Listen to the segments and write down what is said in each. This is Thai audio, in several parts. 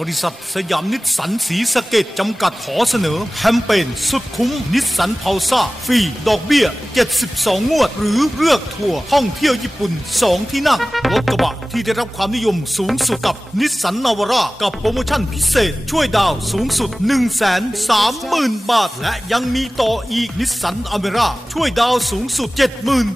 บริษัทสยามนิสสันศรีสะเกษจำกัดขอเสนอแคมเปญสุดคุ้มนิสสันพัลซาร์ฟรีดอกเบี้ย72 งวด หรือเลือกทัวร์ท่องเที่ยวญี่ปุ่น 2 ที่นั่งรถกระบะที่ได้รับความนิยมสูงสุดกับนิสสันนาวาร่ากับโปรโมชั่นพิเศษ ช่วยดาวน์สูงสุด 1 3 0 0 0 0 บาท และยังมีต่ออีกนิสสันอัลเมร่าช่วยดาวน์สูงสุด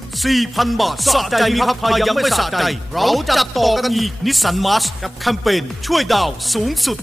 74,000 บาทสะใจไหมครับถ้ายังไม่สะใจ เราจัดต่อกันอีกนิสสันมาร์ชกับแคมเปญช่วยดาวน์สูงสุด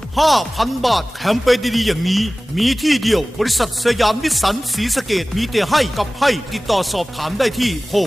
55,000 บาท แคมเปญดีๆอย่างนี้ มีที่เดียวบริษัทสยามนิสสันศรีสะเกษมีแต่ให้กับให้ติดต่อสอบถามได้ที่โทร045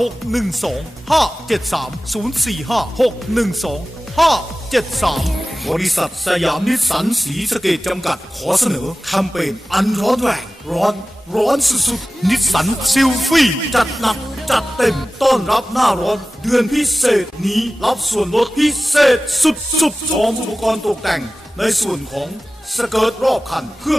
612 573 045 612 573บริษัทสยามนิสสันศรีสะเกษจำกัดขอเสนอแคมเปญอันร้อนแรงร้อนร้อนสุดๆ นิสสันซิลฟี่จัดหนัก จัดเต็มต้อนรับหน้าร้อน เดือนพิเศษนี้รับส่วนลดพิเศษสุดๆพร้อมอุปกรณ์ตกแต่ง ในส่วนของสเกิร์ตรอบคัน เครื่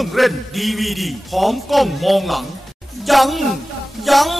องเล่นดีวีดีพร้อมกล้องมองหลัง ยัง ยัง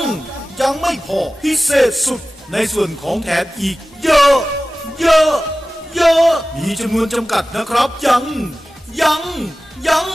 ยังไม่พอพิเศษสุดในส่วนของแถมอีก เยอะ เยอะ เยอะ มีจำนวนจำกัดนะครับ ยัง ยัง ยัง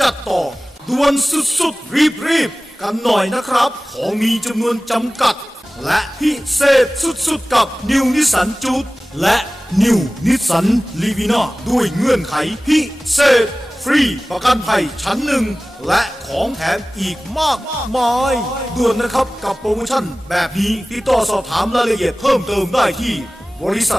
จัดต่อด่วนสุดๆ รีบๆ กันหน่อยนะครับ ของมีจำนวนจำกัด และพิเศษสุดๆ กับนิวนิสันจูดและนิวนิสันลีวิน่าด้วยเงื่อนไขพิเศษ ฟรีประกันภัยชั้นหนึ่ง และของแถมอีกมากมายด่วนนะครับกับโปรโมชั่นแบบนี้ที่ต่อสอบถามรายละเอียดเพิ่มเติมได้ที่ บริษั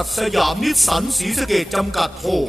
ทสยามนิสสันสีสเกตจำกัดโทร 045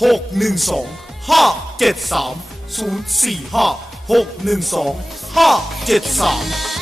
612 573 045 612 573